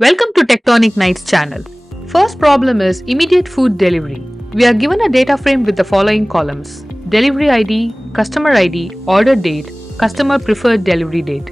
Welcome to Techtonic Knights channel. First problem is immediate food delivery. We are given a data frame with the following columns delivery ID, customer ID, order date, customer preferred delivery date.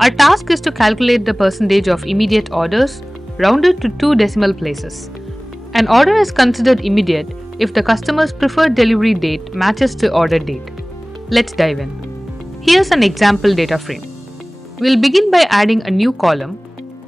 Our task is to calculate the percentage of immediate orders rounded to two decimal places. An order is considered immediate if the customer's preferred delivery date matches the order date. Let's dive in. Here's an example data frame. We'll begin by adding a new column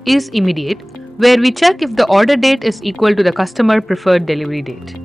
is immediate where we check if the order date is equal to the customer preferred delivery date.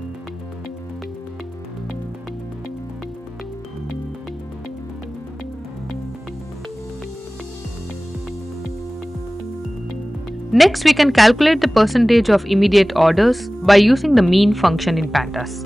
Next, we can calculate the percentage of immediate orders by using the mean function in pandas.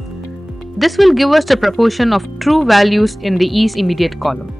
This will give us the proportion of true values in the is immediate column.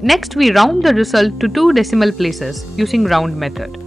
Next, we round the result to two decimal places using round method.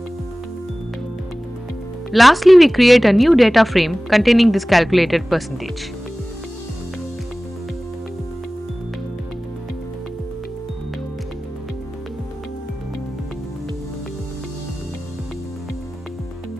Lastly, we create a new data frame containing this calculated percentage.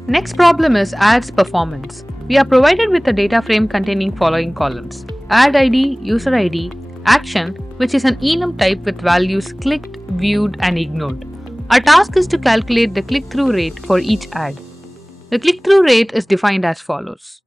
Next problem is ads performance. We are provided with a data frame containing following columns. Ad ID, user ID, action, which is an enum type with values clicked, viewed and ignored. Our task is to calculate the click-through rate for each ad. The click-through rate is defined as follows.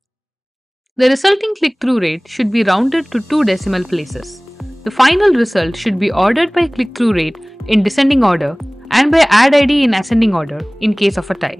The resulting click-through rate should be rounded to two decimal places. The final result should be ordered by click-through rate in descending order and by ad ID in ascending order in case of a tie.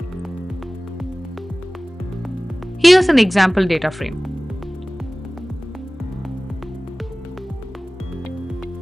Here's an example data frame.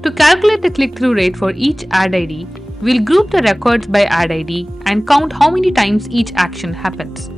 To calculate the click-through rate for each ad ID, we'll group the records by ad ID and count how many times each action happens.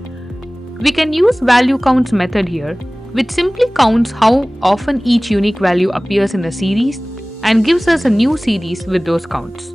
We can use value counts method here, which simply counts how often each unique value appears in a series and gives us a new series with those counts.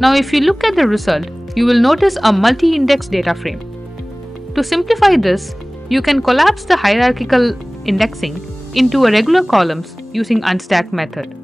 Now if you look at the result, you will notice a multi-index data frame. To simplify this, you can collapse the hierarchical indexing into a regular columns using unstack method.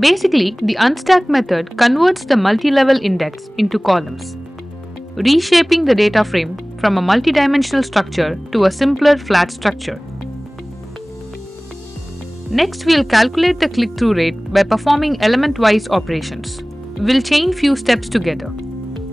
Basically, the unstack method converts the multi-level index into columns, reshaping the data frame from a multi-dimensional structure to a simpler flat structure. Next, we'll calculate the click-through rate by performing element-wise operations. We'll chain few steps together.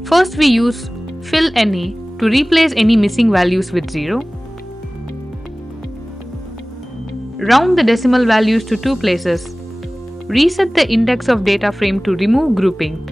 First, we use fill NA to replace any missing values with 0. Round the decimal values to two places. Reset the index of data frame to remove grouping.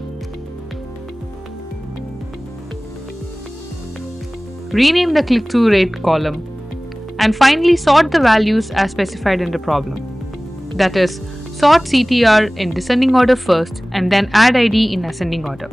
Rename the click-through rate column. And finally sort the values as specified in the problem. That is, sort CTR in descending order first and then ad ID in ascending order.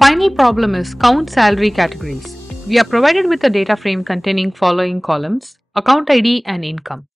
Final problem is count salary categories. We are provided with a data frame containing following columns, account ID and income.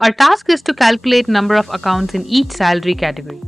Our task is to calculate number of accounts in each salary category.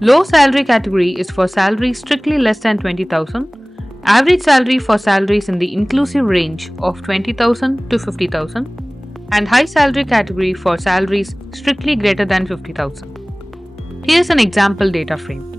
Low salary category is for salaries strictly less than 20,000 Average salary for salaries in the inclusive range of 20,000 to 50,000 and high salary category for salaries strictly greater than 50,000. Here's an example data frame.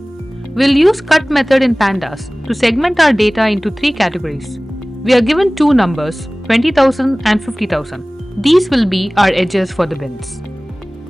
We'll use cut method in pandas to segment our data into three categories. We are given two numbers 20,000 and 50,000. These will be our edges for the bins.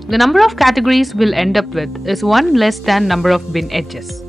The number of categories we'll end up with is one less than number of bin edges.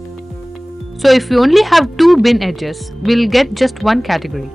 So if we only have two bin edges, we'll get just one category.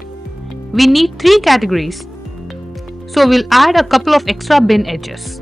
We need three categories, so we'll add a couple of extra bin edges.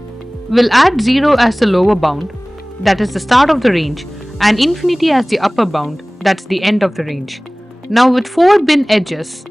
We'll add 0 as the lower bound, that is the start of the range, and infinity as the upper bound, that's the end of the range. Now with 4 bin edges,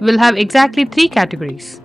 we'll have exactly 3 categories.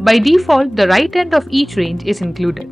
By default, the right end of each range is included.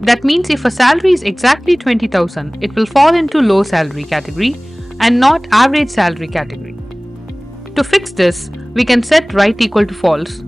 That means if a salary is exactly 20,000, it will fall into low salary category and not average salary category. To fix this, we can set right equal to false,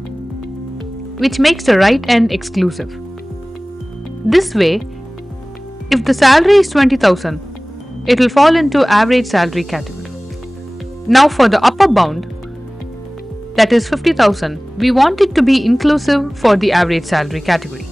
which makes the right end exclusive. This way, if the salary is 20,000, it will fall into average salary category. Now for the upper bound, that is 50,000, we want it to be inclusive for the average salary category.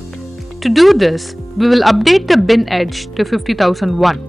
To do this, we will update the bin edge to 50,001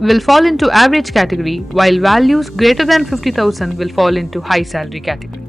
will fall into average category while values greater than 50,000 will fall into high salary category.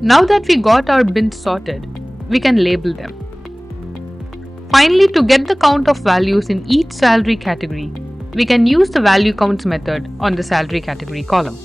Now that we got our bins sorted, we can label them. Finally, to get the count of values in each salary category, we can use the value counts method on the salary category column.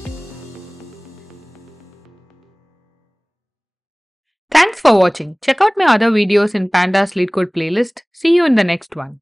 Thanks for watching. Check out my other videos in Pandas LeetCode playlist. See you in the next one.